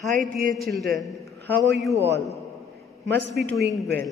Hi, dear children. How are you all? Must be doing well.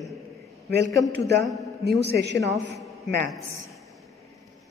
Welcome to the new session of Maths.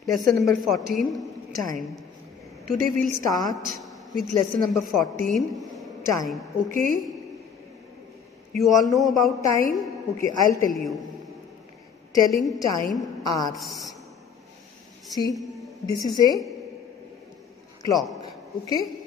Lesson number 14 Time. Today we'll start with lesson number 14 Time. Okay? You all know about time? Okay, I'll tell you. Telling time hours. See, this is a clock. Okay?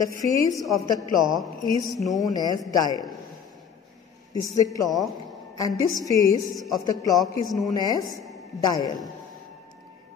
The face of the clock is known as dial. This is a clock and this face of the clock is known as dial.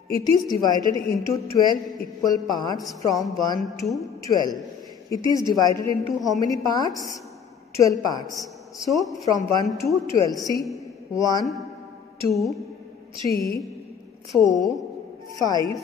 It is divided into 12 equal parts from 1 to 12. It is divided into how many parts? 12 parts. So from 1 to 12. See 1, 2, 3, 4, 5,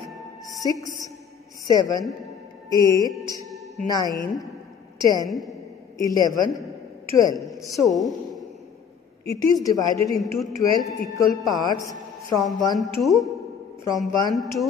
6, 7, 8, 9, 10, 11, 12. So, it is divided into 12 equal parts from 1 to from 1 to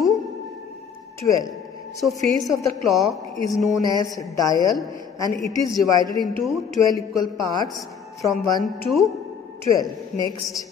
12. So, face of the clock is known as dial and it is divided into 12 equal parts from 1 to 12. Next,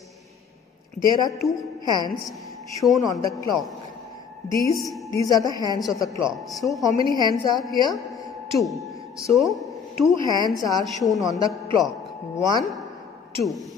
there are two hands shown on the clock. These, these are the hands of the clock. So, how many hands are here? 2. So, two hands are shown on the clock. 1, 2.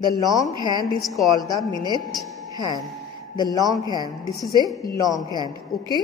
The long hand is called the minute hand. The long hand. This is a long hand. Okay.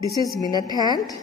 This is minute hand.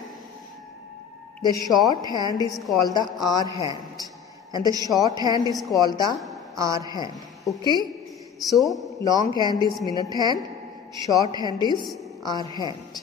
The short hand is called the hour hand. And the short hand is called the hour hand. Okay. So, long hand is minute hand. Short hand is hour hand.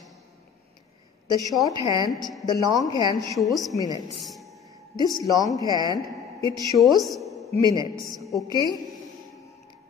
The short hand, the long hand shows minutes. This long hand, it shows minutes. Okay?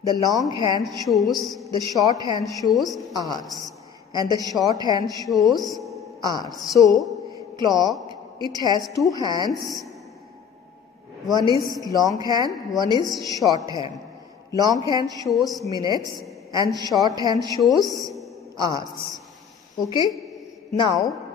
The long hand shows, the short hand shows hours. And the short hand shows hours. So, clock, it has two hands. One is long hand, one is short hand. Long hand shows minutes and short hand shows hours. Okay? Now,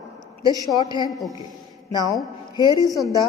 the shorthand okay. Now here is on the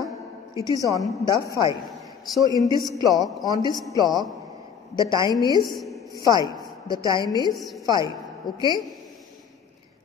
it is on the 5 so in this clock on this clock the time is 5 the time is 5 okay.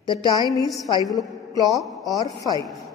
The time is 5 o'clock or 5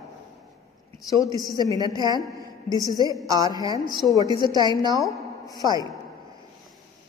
so this is a minute hand. This is a hour hand. So what is the time now? 5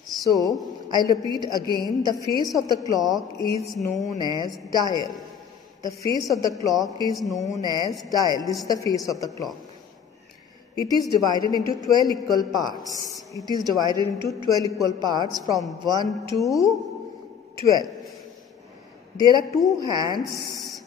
so I'll repeat again. The face of the clock is known as dial the face of the clock is known as dial. This is the face of the clock. It is divided into 12 equal parts. It is divided into 12 equal parts from 1 to 12. There are two hands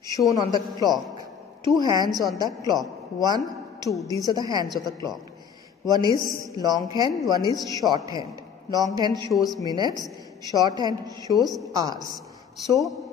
shown on the clock. Two hands on the clock. One, two. These are the hands of the clock. One is long hand, one is short hand. Long hand shows minutes, short hand shows hours. So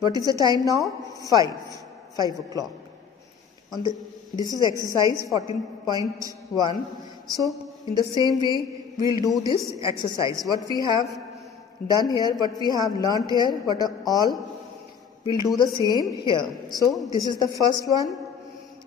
what is the time now? 5. 5 o'clock. On the This is exercise 14.1. So, in the same way, we'll do this exercise. What we have done here, what we have learnt here, what are all, we'll do the same here. So, this is the first one.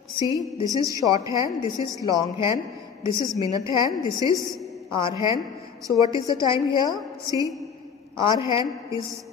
See, this is short hand, this is long hand, this is minute hand, this is hour hand. So, what is the time here? See, hour hand is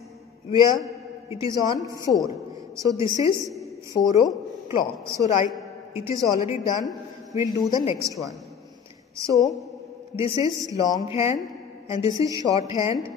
where it is on 4. So this is 4 o'clock. So right, it is already done. We'll do the next one. So this is long hand and this is short hand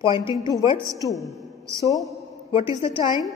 pointing towards 2. So what is the time?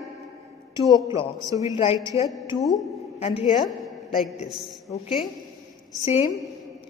2 o'clock. So we'll write here 2 and here like this. Okay. Same.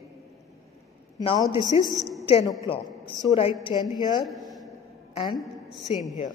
Now this is 10 o'clock. So write 10 here and same here.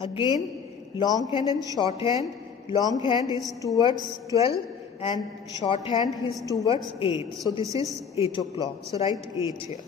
Again, long hand and short hand. Long hand is towards 12 and short hand is towards 8. So this is 8 o'clock. So write 8 here.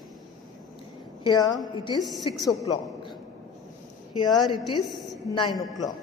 Here it is 6 o'clock. Here it is 9 o'clock.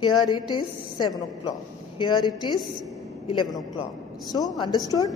Here it is 7 o'clock. Here it is 11 o'clock. So understood?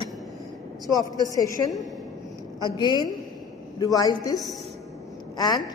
so after the session, again revise this and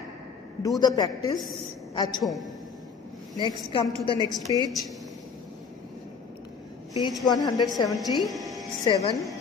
do the practice at home. Next come to the next page. page 177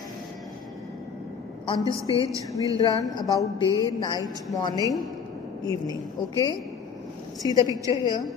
on this page we'll run about day night morning evening. Okay? See the picture here?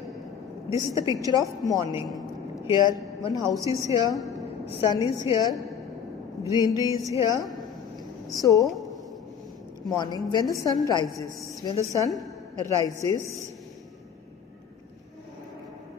This is the picture of morning. Here one house is here sun is here greenery is here. So morning when the sun rises when the sun rises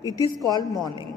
it is called morning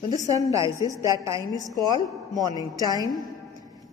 when the sun rises that time is called morning time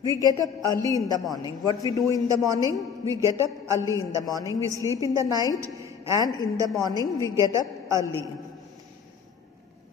we get up early in the morning. What we do in the morning? We get up early in the morning. We sleep in the night and in the morning we get up early.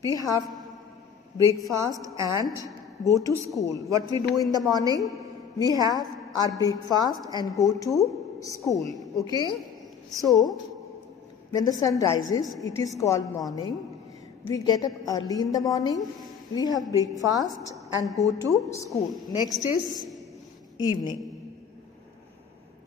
We have breakfast and go to school. What we do in the morning? We have our breakfast and go to school. Okay? So, when the sun rises, it is called morning. We get up early in the morning we have breakfast and go to school. Next is evening.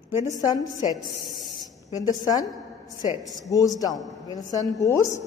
When the sun sets, when the sun sets, goes down, when the sun goes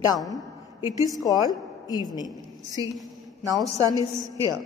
down, it is called evening. See, now sun is here.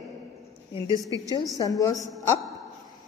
In this picture, sun was up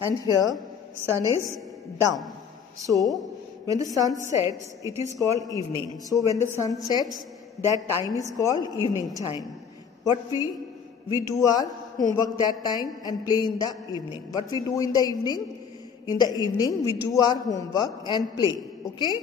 and here sun is down. So, when the sun sets, it is called evening. So, when the sun sets, that time is called evening time. What we we do our homework that time and play in the evening. What we do in the evening? In the evening we do our homework and play. Okay?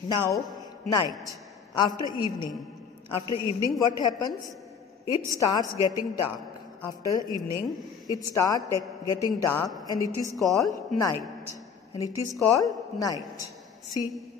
Now night. After evening. After evening what happens? It starts getting dark. After evening it starts getting dark and it is called night. And it is called night. See?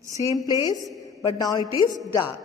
Same place but now it is dark.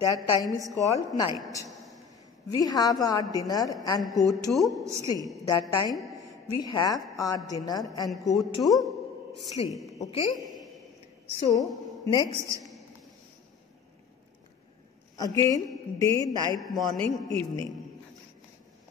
That time is called night we have our dinner and go to sleep. That time we have our dinner and go to sleep. Okay. So next again day, night, morning, evening.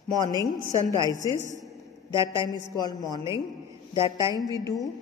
Morning sun rises. That time is called morning. That time we do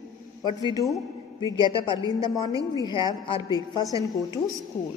what we do. We get up early in the morning. We have our breakfast and go to school.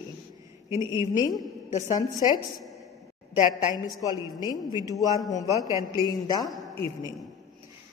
In evening the sun sets that time is called evening. We do our homework and play in the evening.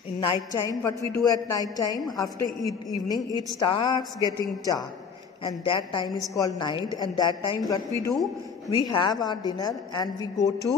In night time, what we do at night time, after evening, it starts getting dark. And that time is called night. And that time, what we do, we have our dinner and we go to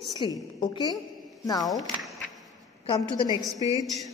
sleep. Okay? Now, come to the next page.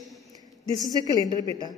This is a calendar beta.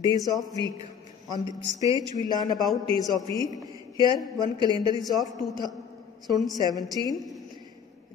Days of week. On this page, we learn about days of week. Here, one calendar is of 2017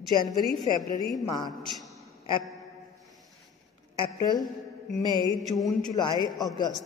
January, February, March, Ap April, May, June, July, August,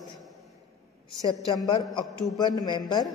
September, October, November,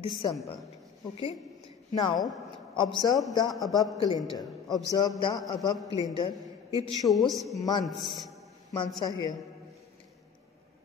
December. Okay. Now observe the above calendar. Observe the above calendar. It shows months. Months are here.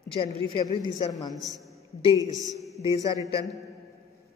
January, February, these are months. Days. Days are written.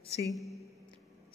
See.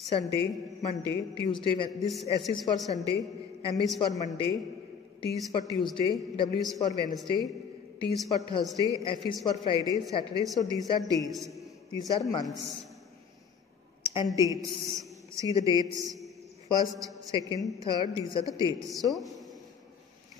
Sunday, Monday, Tuesday. This S is for Sunday, M is for Monday, T is for Tuesday, W is for Wednesday, T is for Thursday, F is for Friday, Saturday. So these are days. These are months. And dates. See the dates. First, second, third. These are the dates. So,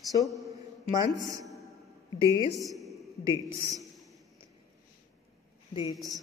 so months, days, dates. Dates.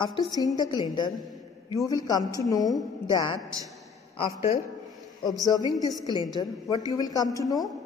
After seeing the calendar, you will come to know that after observing this calendar, what you will come to know?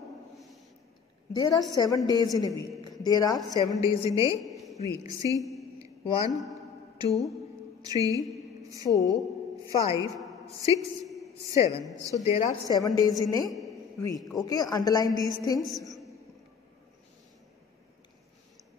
There are seven days in a week. There are seven days in a week. See, one, two, three, four, five, six, seven. So there are seven days in a week. Okay, underline these things.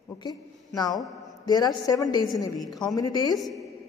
Okay, now there are seven days in a week. How many days?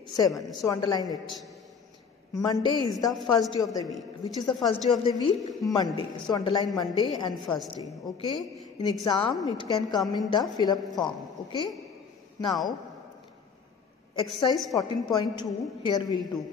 7. So underline it. Monday is the first day of the week. Which is the first day of the week? Monday. So underline Monday and first day. Okay. In exam, it can come in the fill up form. Okay. Now, exercise 14.2 here we'll do.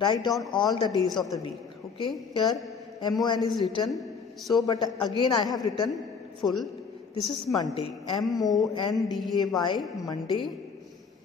Write down all the days of the week. Okay. Here MON is written. So, but again I have written full. This is Monday. M-O-N-D-A-Y, Monday.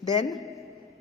Then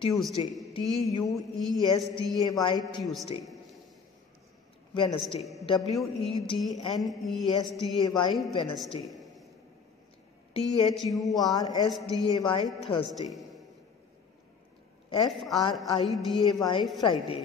Tuesday. T U E S D A Y Tuesday. Wednesday. W E D N E S D A Y Wednesday. T H U R S D A Y Thursday. F R I D A Y Friday.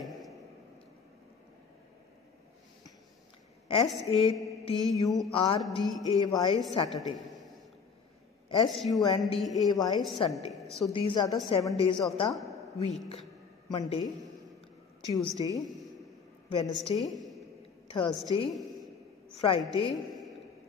S A T U R D A Y Saturday. S U N D A Y Sunday. So these are the seven days of the week Monday, Tuesday, Wednesday, Thursday, Friday,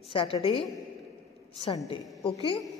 Saturday, Sunday. Okay?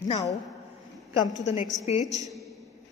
Now come to the next page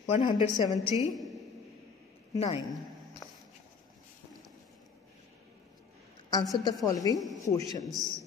179. Answer the following questions.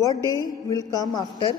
What day will come after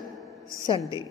Sunday?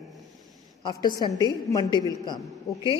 After Sunday, Monday will come. Okay?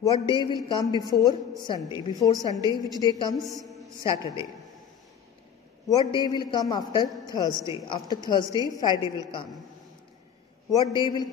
What day will come before Sunday? Before Sunday, which day comes? Saturday. What day will come after Thursday? After Thursday, Friday will come. What day will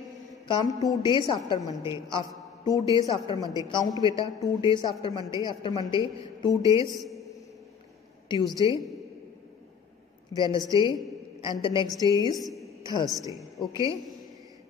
come two days after Monday? After two days after Monday. Count beta. Two days after Monday. After Monday, two days. Tuesday, Wednesday, and the next day is Thursday. Okay.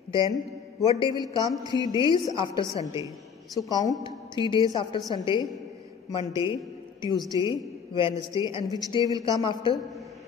Then what day will come? Three days after Sunday. So count three days after Sunday, Monday, Tuesday, Wednesday, and which day will come after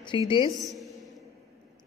three days?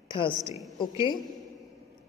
Thursday. Okay.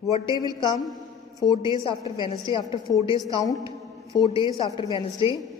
What day will come? Four days after Wednesday. After four days, count four days after Wednesday.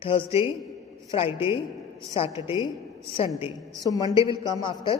Thursday, Friday, Saturday, Sunday. So Monday will come after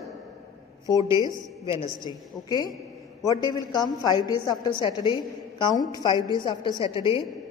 4 days, Wednesday. Okay. What day will come? 5 days after Saturday. Count 5 days after Saturday.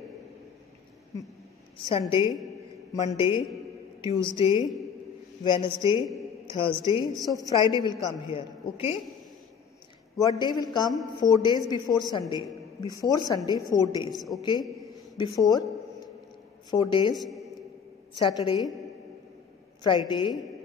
Sunday, Monday, Tuesday, Wednesday, Thursday. So Friday will come here. Okay. What day will come? 4 days before Sunday. Before Sunday, 4 days. Okay. Before 4 days, Saturday, Friday,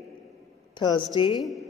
Thursday,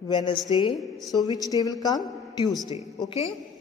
Wednesday. So which day will come? Tuesday. Okay.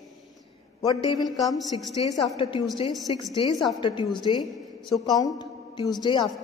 What day will come? 6 days after Tuesday. 6 days after Tuesday. So count Tuesday after,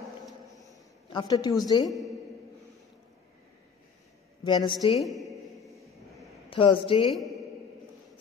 after Tuesday. Wednesday, Thursday,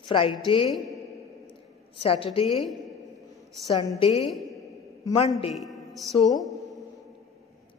Friday, Saturday, Sunday, Monday. So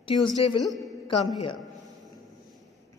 Tuesday will come here.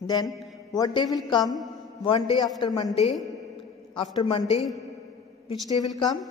Then what day will come? One day after Monday. After Monday, which day will come?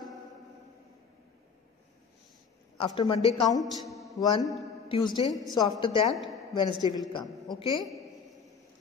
After Monday count one Tuesday. So after that Wednesday will come. Okay.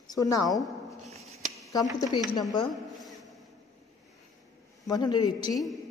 So now come to the page number 180.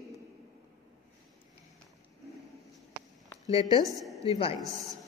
Let us revise.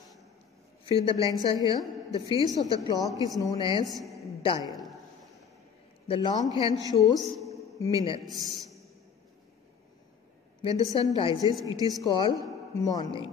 Fill in the blanks are here. The face of the clock is known as dial. The long hand shows minutes. When the sun rises, it is called morning.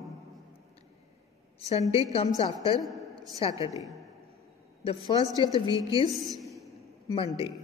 Sunday comes after Saturday. The first day of the week is Monday.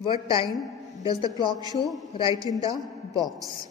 What time does the clock show? Write in the box.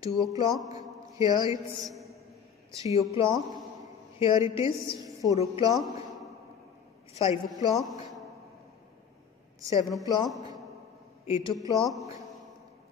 2 o'clock, here it's 3 o'clock, here it is 4 o'clock, 5 o'clock, 7 o'clock, 8 o'clock,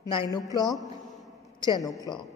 9 o'clock, 10 o'clock.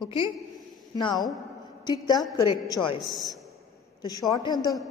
Okay? Now, take the correct choice. The short hand of the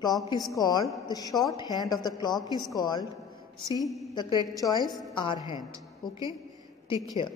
clock is called, the short hand of the clock is called, see the correct choice, hour hand. Okay? Tick here.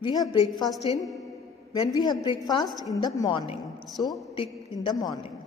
We have breakfast in, when we have breakfast in the morning. So, tick in the morning.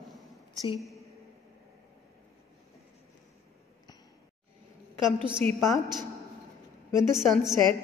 See. Come to C part. When the sun set,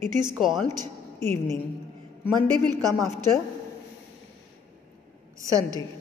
it is called evening. Monday will come after Sunday.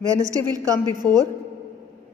Wednesday will come before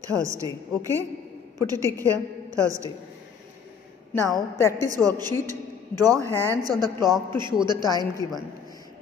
Thursday. Okay? Put a tick here. Thursday. Now practice worksheet. Draw hands on the clock to show the time given.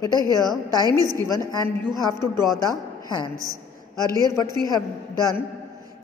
Better here time is given and you have to draw the hands. Earlier what we have done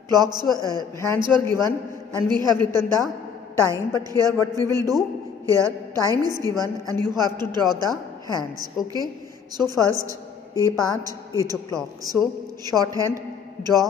clocks were, uh, hands were given and we have written the time. But here what we will do? Here time is given and you have to draw the hands. Okay? So first a part 8 o'clock. So shorthand draw.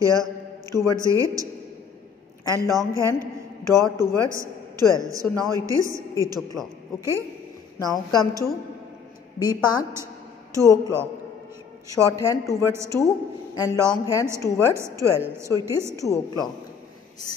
Here towards 8 and long hand draw towards 12 so now it is 8 o'clock. Okay? Now come to b part 2 o'clock. Short shorthand towards 2 and long hands towards 12 so it is 2 o'clock.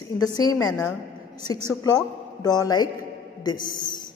In the same manner 6 o'clock draw like this.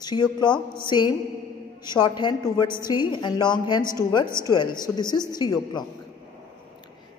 3 o'clock same. Short shorthand towards 3 and long hands towards 12 so this is 3 o'clock.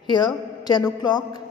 Here 10 o'clock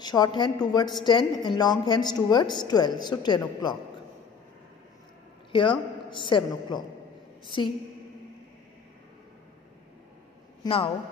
shorthand towards 10 and long hands towards 12 so 10 o'clock. Here 7 o'clock. See? Now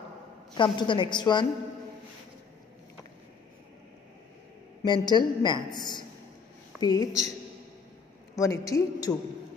come to the next one. Mental maths. Page 182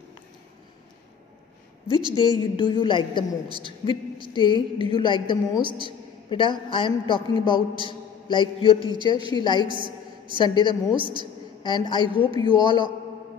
which day do you like the most? Which day do you like the most? Beta i am talking about like your teacher she likes sunday the most. And i hope you all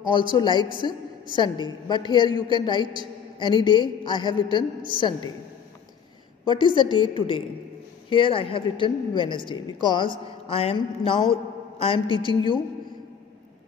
also likes sunday. But here you can write any day i have written sunday. What is the day today? Here i have written wednesday because i am now i am teaching you.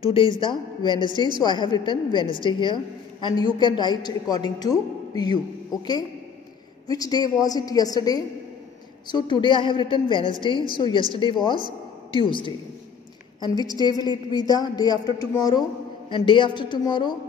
Today is the wednesday so i have written wednesday here. And you can write according to you okay? Which day was it yesterday so today I have written Wednesday. So yesterday was Tuesday. And which day will it be the day after tomorrow? And day after tomorrow?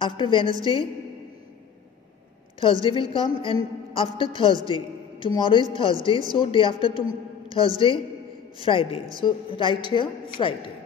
After Wednesday, Thursday will come and after Thursday. Tomorrow is Thursday. So day after Thursday, Friday. So write here Friday.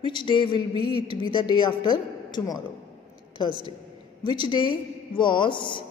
Which day will be? It be the day after tomorrow. Thursday. Which day was?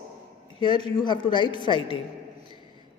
Here you have to write Friday.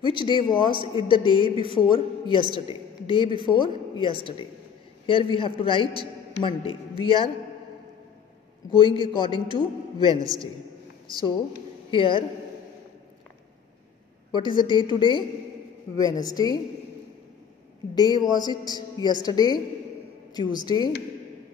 Which day was it the day before yesterday? Day before yesterday. Here we have to write Monday. We are going according to Wednesday. So here what is the day today? Wednesday. Day was it yesterday? Tuesday.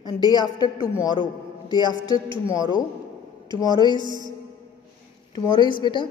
And day after tomorrow. Day after tomorrow. Tomorrow is tomorrow is better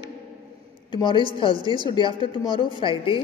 tomorrow is thursday so day after tomorrow friday.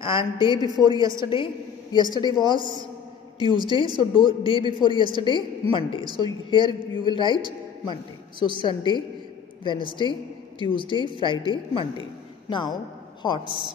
And day before yesterday yesterday was tuesday so day before yesterday monday. So here you will write monday. So sunday wednesday tuesday friday monday. Now hots.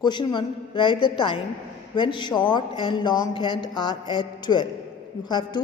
Question 1 write the time when short and long hand are at 12 you have to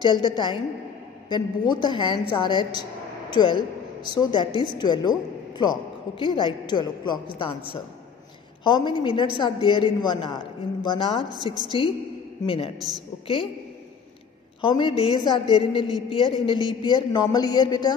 tell the time when both the hands are at 12 so that is 12 o'clock Okay, right 12 o'clock is the answer. How many minutes are there in 1 hour? In 1 hour 60 minutes. Okay. How many days are there in a leap year? In a leap year, normal year beta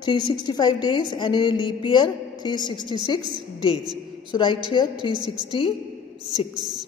365 days and in a leap year 366 days. So write here 366.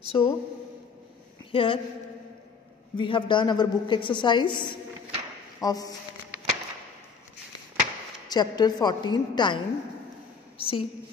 So here we have done our book exercise of chapter 14 time. See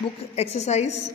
book exercise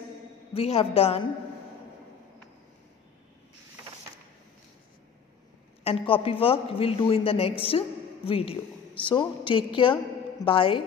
we have done. And copy work we'll do in the next video. So take care. Bye